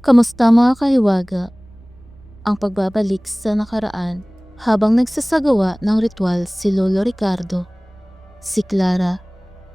Kamusta mga kaiwaga? Ang pagbabalik sa nakaraan habang nagsasagawa ng ritual si Lolo Ricardo. Si Clara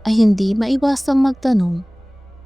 ay hindi maiwasang magtanong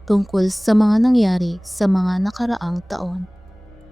tungkol sa mga nangyari sa mga nakaraang taon.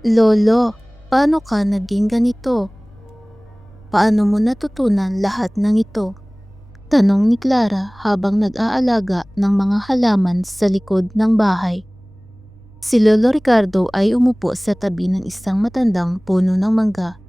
Lolo, paano ka naging ganito? Paano mo natutunan lahat ng ito? Tanong ni Clara habang nag-aalaga ng mga halaman sa likod ng bahay. Si Lolo Ricardo ay umupo sa tabi ng isang matandang puno ng mangga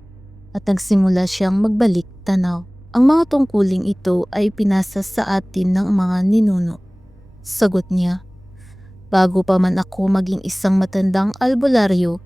at nagsimula siyang magbalik tanaw. Ang mga tungkuling ito ay pinasa sa atin ng mga ninuno. Sagot niya, bago pa man ako maging isang matandang albularyo,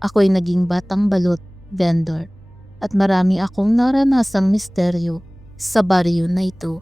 ako'y naging batang balot vendor at marami akong naranasang misteryo sa baryo na ito.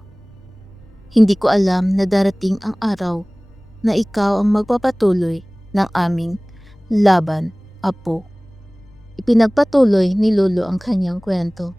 Hindi ko alam na darating ang araw na ikaw ang magpapatuloy ng aming laban, Apo. Ipinagpatuloy ni Lolo ang kanyang kwento.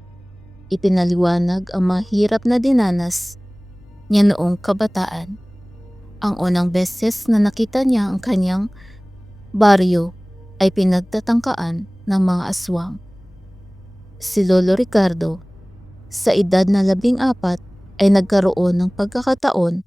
Ipinaliwanag ang mahirap na dinanas niya noong kabataan. Ang unang beses na nakita niya ang kanyang baryo ay pinagtatangkaan ng mga aswang. Si Lolo Ricardo, sa edad na labing apat, ay nagkaroon ng pagkakataon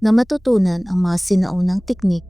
na matutunan ang mga sinaunang teknik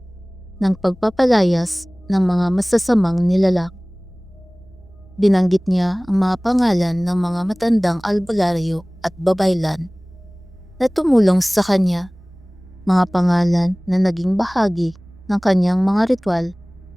ng pagpapalayas ng mga masasamang nilalak. Binanggit niya ang mga pangalan ng mga matandang albularyo at babaylan na tumulong sa kanya, mga pangalan na naging bahagi ng kanyang mga ritual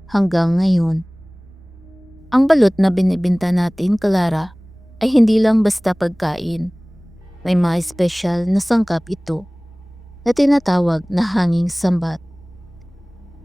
hanggang ngayon. Ang balot na binibinta natin, Clara, ay hindi lang basta pagkain. May mga espesyal na sangkap ito na tinatawag na hanging sambat.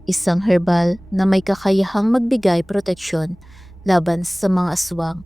Isang herbal na may kakayahang magbigay proteksyon laban sa mga aswang.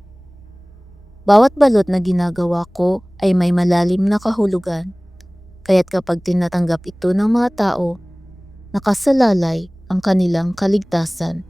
Bawat balot na ginagawa ko ay may malalim na kahulugan, kaya't kapag tinatanggap ito ng mga tao, nakasalalay ang kanilang kaligtasan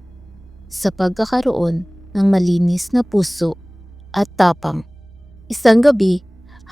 sa pagkakaroon ng malinis na puso at tapang. Isang gabi,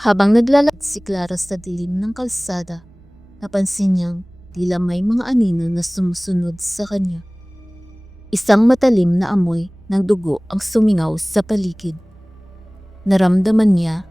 habang naglalakad si Clara sa dilim ng kalsada, napansin niyang tila may mga anino na sumusunod sa kanya. Isang matalim na amoy ng dugo ang sumingaw sa paligid. Naramdaman niya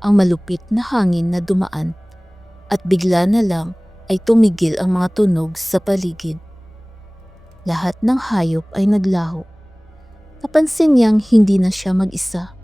ang malupit na hangin na dumaan at bigla na lang ay tumigil ang mga tunog sa paligid. Lahat ng hayop ay naglaho. Napansin niyang hindi na siya mag-isa.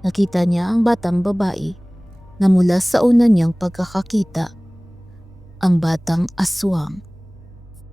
Nakita niya ang batang babae na mula sa una niyang pagkakakita, ang batang aswang.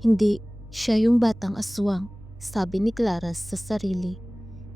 Hindi siya yung batang aswang, sabi ni Clara sa sarili.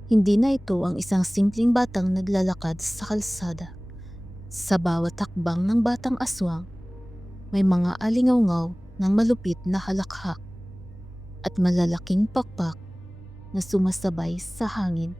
Hindi na ito ang isang simpleng batang naglalakad sa kalsada. Sa bawat hakbang ng batang aswang, may mga alingawngaw ng malupit na halakhak at malalaking pakpak na sumasabay sa hangin.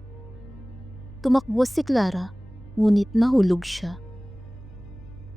Tumakbo si Clara, ngunit nahulog siya.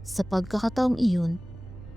Sa pagkakataong iyon,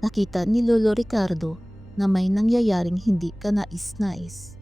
nakita ni Lolo Ricardo na may nangyayaring hindi kanais-nais.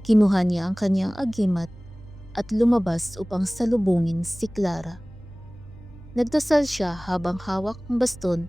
Kinuha niya ang kanyang agimat at lumabas upang salubungin si Clara. Nagdasal siya habang hawak ang baston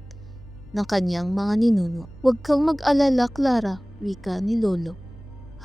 ng kanyang mga ninuno. Huwag kang mag-alala, Clara, wika ni Lolo,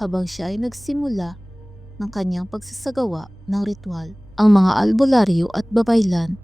habang siya ay nagsimula ng kanyang pagsasagawa ng ritual. Ang mga albularyo at babaylan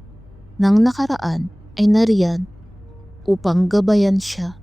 ng nakaraan ay nariyan upang gabayan siya.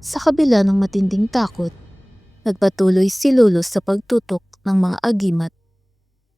Sa kabila ng matinding takot, nagpatuloy si Lolo sa pagtutok ng mga agimat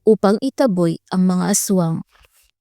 upang itaboy ang mga aswang.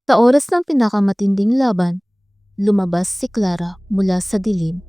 Sa oras ng pinakamatinding laban, lumabas si Clara mula sa dilim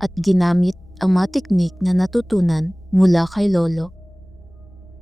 at ginamit ang mga teknik na natutunan mula kay Lolo.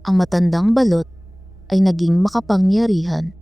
Ang matandang balot ay naging makapangyarihan.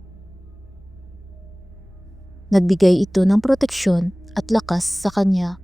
Nagbigay ito ng proteksyon at lakas sa kanya.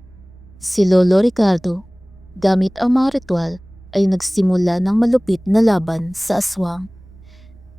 Si Lolo Ricardo, gamit ang mga ritual, ay nagsimula ng malupit na laban sa aswang.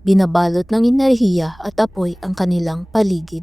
Binabalot ng enerhiya at apoy ang kanilang paligid.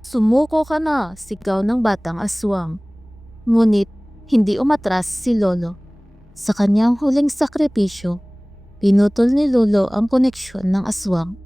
Sumuko ka na, sigaw ng batang aswang. Ngunit hindi umatras si Lolo. Sa kanyang huling sakripisyo, pinutol ni Lolo ang koneksyon ng aswang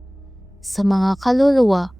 sa mga kaluluwa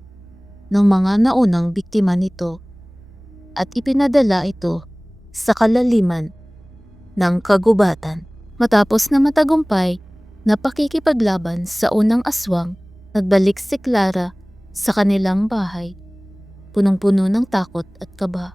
ng mga naunang biktima nito at ipinadala ito sa kalaliman ng kagubatan. Matapos na matagumpay na pakikipaglaban sa unang aswang, nagbalik si Clara sa kanilang bahay. Punong-puno ng takot at kaba.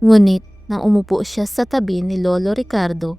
Ngunit nang umupo siya sa tabi ni Lolo Ricardo,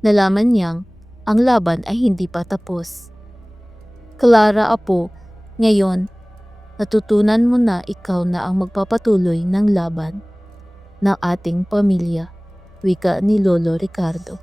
nalaman niyang ang laban ay hindi pa tapos. Clara Apo, ngayon, natutunan mo na ikaw na ang magpapatuloy ng laban ng ating pamilya, wika ni Lolo Ricardo.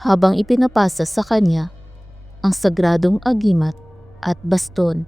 Habang ipinapasa sa kanya ang sagradong agimat at baston.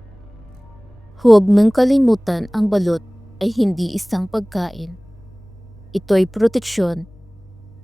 Huwag mong kalimutan ang balot ay hindi isang pagkain. Ito ay proteksyon,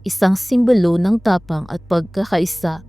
isang simbolo ng tapang at pagkakaisa.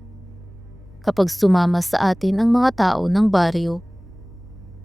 Kapag sumama sa atin ang mga tao ng baryo,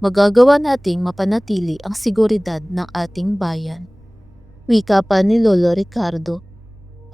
magagawa nating mapanatili ang seguridad ng ating bayan. Wika pa ni Lolo Ricardo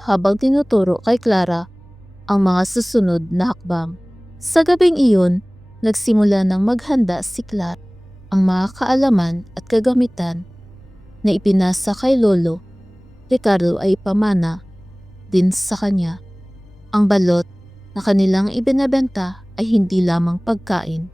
habang tinuturo kay Clara ang mga susunod na hakbang. Sa gabing iyon, nagsimula ng maghanda si Clara ang mga kaalaman at kagamitan na ipinasa kay Lolo. Ricardo ay pamana din sa kanya. Ang balot na kanilang ibinebenta ay hindi lamang pagkain.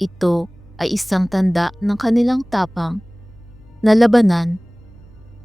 Ito ay isang tanda ng kanilang tapang na labanan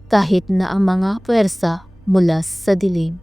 kahit na ang mga pwersa mula sa dilim.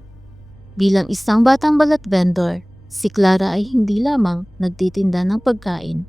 Bilang isang batang balat vendor, si Clara ay hindi lamang nagtitinda ng pagkain.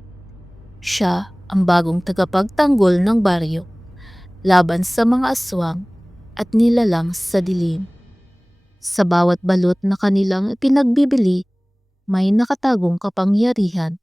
Siya ang bagong tagapagtanggol ng baryo, laban sa mga aswang at nilalang sa dilim. Sa bawat balot na kanilang pinagbibili, may nakatagong kapangyarihan.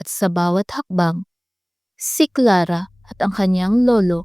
At sa bawat hakbang, si Clara at ang kanyang lolo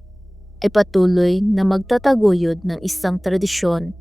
ay patuloy na magtataguyod ng isang tradisyon.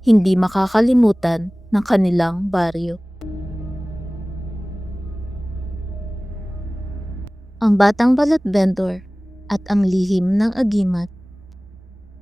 Hindi makakalimutan ng kanilang baryo. Ang Batang Balat Vendor at ang Lihim ng Agimat.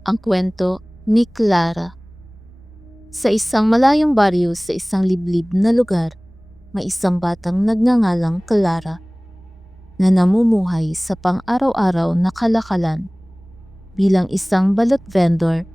Ang kwento ni Clara. Sa isang malayong baryo sa isang liblib na lugar, may isang batang nagngangalang Clara na namumuhay sa pang-araw-araw na kalakalan. Bilang isang balat vendor,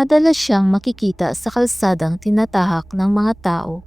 madalas siyang makikita sa kalsadang tinatahak ng mga tao.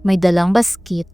May dalang basket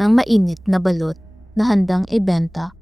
ng mainit na balot na handang ibenta.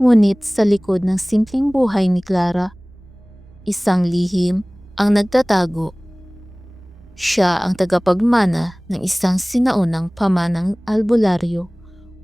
Ngunit sa likod ng simpleng buhay ni Clara, isang lihim ang nagtatago. Siya ang tagapagmana ng isang sinaunang pamanang albularyo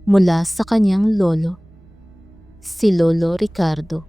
mula sa kanyang lolo, si Lolo Ricardo.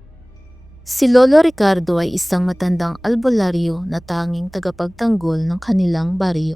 Si Lolo Ricardo ay isang matandang albularyo na tanging tagapagtanggol ng kanilang baryo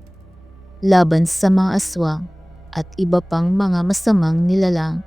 laban sa mga aswang at iba pang mga masamang nilalang.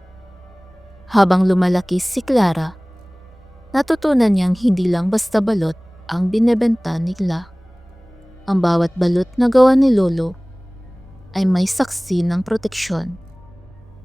Habang lumalaki si Clara, natutunan niyang hindi lang basta balot ang binebenta nila. Ang bawat balot na gawa ni Lolo ay may saksi ng proteksyon.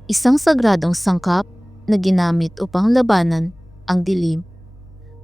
Isang sagradong sangkap na ginamit upang labanan ang dilim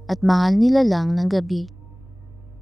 at mahal nilalang ng gabi.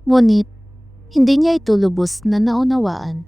Ngunit, hindi niya ito lubos na naunawaan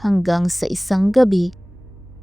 hanggang sa isang gabi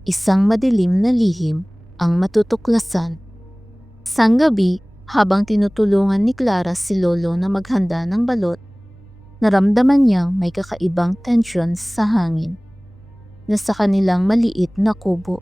isang madilim na lihim ang matutuklasan. Sang gabi, habang tinutulungan ni Clara si Lolo na maghanda ng balot, naramdaman niyang may kakaibang tensyon sa hangin na sa kanilang maliit na kubo.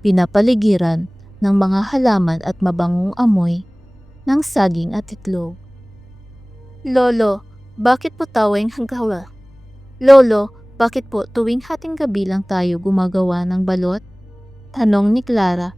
Pinapaligiran ng mga halaman at mabangong amoy ng saging at itlog. Lolo, bakit po tawing hanggawa? Lolo, bakit po tuwing hating gabi lang tayo gumagawa ng balot? Tanong ni Clara.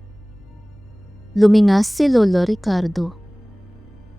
Lumingas si Lolo Ricardo.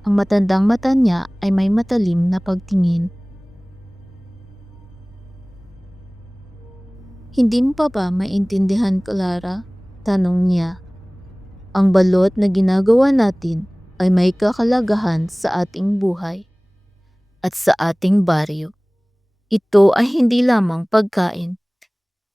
Ang matandang mata niya ay may matalim na pagtingin. Hindi mo pa ba maintindihan, Clara? Tanong niya. Ang balot na ginagawa natin ay may kakalagahan sa ating buhay at sa ating baryo. Ito ay hindi lamang pagkain,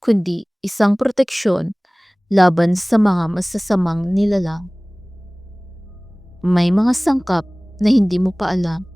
kundi isang proteksyon laban sa mga masasamang nilalang. May mga sangkap na hindi mo pa alam.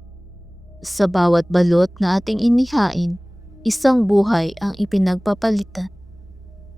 Sa bawat balot na ating inihain, isang buhay ang ipinagpapalitan.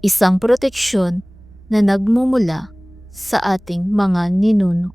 Isang proteksyon na nagmumula sa ating mga ninuno.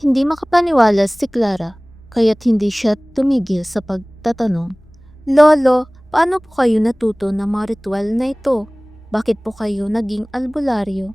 Hindi makapaniwala si Clara kaya't hindi siya tumigil sa pagtatanong Lolo, paano po kayo natuto ng mga ritual na ito? Bakit po kayo naging albularyo?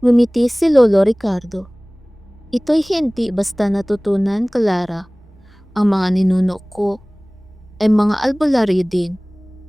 Ngumiti si Lolo Ricardo. Ito'y hindi basta natutunan, Clara. Ang mga ninuno ko ay mga albularyo din.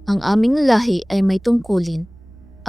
Ang aming lahi ay may tungkulin.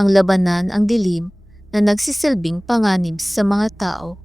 Ang labanan ang dilim na nagsisilbing panganib sa mga tao.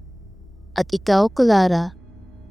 At ikaw, Clara,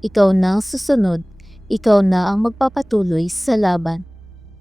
ikaw na ang susunod, ikaw na ang magpapatuloy sa laban.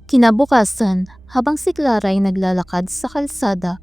Kinabukasan, habang si Clara ay naglalakad sa kalsada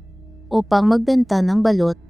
upang magbenta ng balot,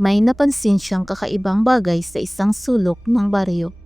may napansin siyang kakaibang bagay sa isang sulok ng baryo.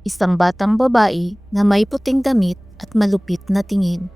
Isang batang babae na may puting damit at malupit na tingin.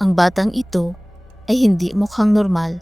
Ang batang ito ay hindi mukhang normal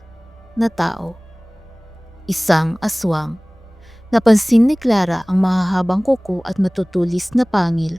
na tao. Isang aswang. Napansin ni Clara ang mahahabang kuko at matutulis na pangil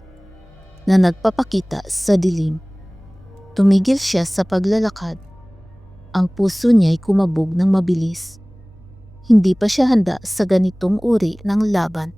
na nagpapakita sa dilim. Tumigil siya sa paglalakad. Ang puso niya ay kumabog ng mabilis. Hindi pa siya handa sa ganitong uri ng laban.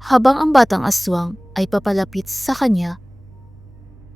Habang ang batang aswang ay papalapit sa kanya,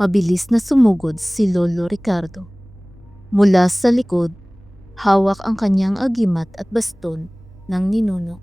mabilis na sumugod si Lolo Ricardo. Mula sa likod, hawak ang kanyang agimat at baston ng ninuno.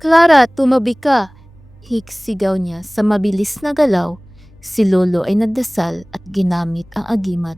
Clara, tumabi ka! Hiksigaw niya sa mabilis na galaw, si Lolo ay nagdasal at ginamit ang agimat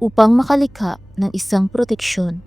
upang makalikha ng isang proteksyon.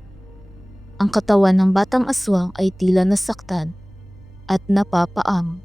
Ang katawan ng batang aswang ay tila nasaktan at napapaam.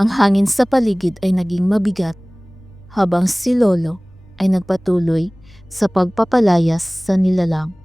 Ang hangin sa paligid ay naging mabigat habang si Lolo ay nagpatuloy sa pagpapalayas sa nilalang.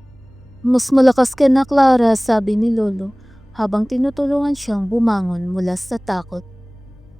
Mas malakas ka na Clara, sabi ni Lolo habang tinutulungan siyang bumangon mula sa takot.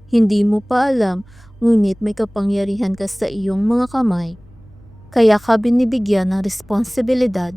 Hindi mo pa alam, ngunit may kapangyarihan ka sa iyong mga kamay. Kaya ka binibigyan ng responsibilidad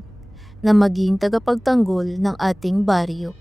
na maging tagapagtanggol ng ating baryo.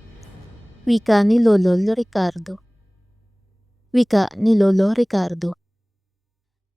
Wika ni Lolo Ricardo. Wika ni Lolo Ricardo.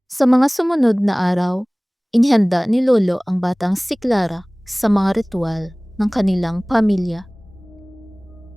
Sa mga sumunod na araw, inihanda ni Lolo ang batang si Clara sa mga ritual ng kanilang pamilya.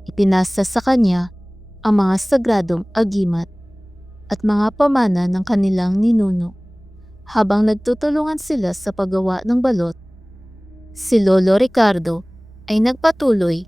Ipinasa sa kanya ang mga sagradong agimat at mga pamana ng kanilang ninuno. Habang nagtutulungan sila sa paggawa ng balot, si Lolo Ricardo ay nagpatuloy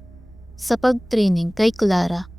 sa pagtraining kay Clara.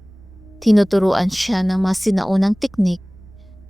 Tinuturuan siya ng mga sinaunang teknik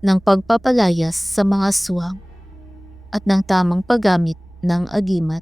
ng pagpapalayas sa mga aswang at ng tamang paggamit ng agimat.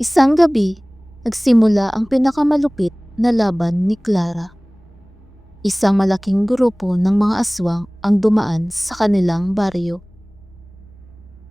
Isang gabi, nagsimula ang pinakamalupit na laban ni Clara. Isang malaking grupo ng mga aswang ang dumaan sa kanilang baryo.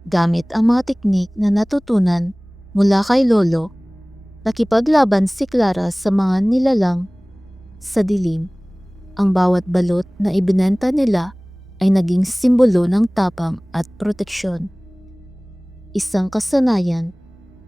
Gamit ang mga teknik na natutunan mula kay Lolo, nakipaglaban si Clara sa mga nilalang sa dilim. Ang bawat balot na ibinenta nila ay naging simbolo ng tapang at proteksyon. Isang kasanayan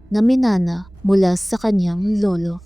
na minana mula sa kanyang lolo.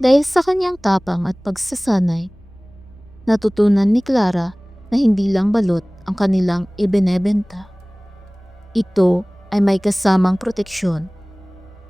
Dahil sa kanyang tapang at pagsasanay, natutunan ni Clara na hindi lang balot ang kanilang ibinebenta. Ito ay may kasamang proteksyon.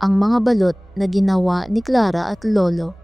Ang mga balot na ginawa ni Clara at Lolo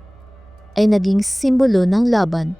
ay naging simbolo ng laban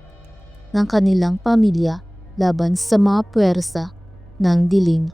ng kanilang pamilya laban sa mga puwersa ng dilim.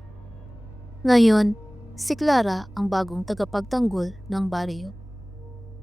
Ngayon, si Clara ang bagong tagapagtanggol ng baryo.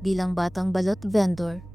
Bilang batang balot vendor,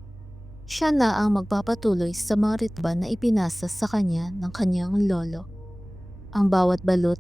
siya na ang magpapatuloy sa mga ritban na ipinasa sa kanya ng kanyang lolo. Ang bawat balot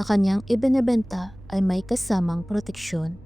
na kanyang ibinebenta ay may kasamang proteksyon.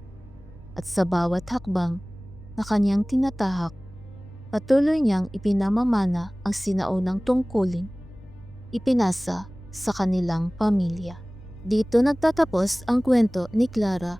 At sa bawat hakbang na kanyang tinatahak, patuloy niyang ipinamamana ang sinaunang tungkulin, ipinasa sa kanilang pamilya. Dito nagtatapos ang kwento ni Clara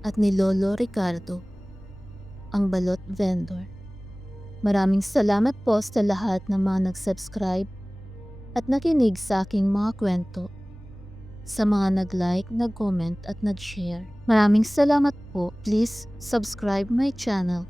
at ni Lolo Ricardo, ang balot vendor. Maraming salamat po sa lahat ng mga nag-subscribe at nakinig sa aking mga kwento sa mga nag-like, nag-comment at nag-share. Maraming salamat po. Please subscribe my channel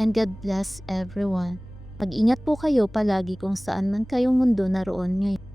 and God bless everyone. Mag-ingat po kayo palagi kung saan man kayong mundo naroon ngayon.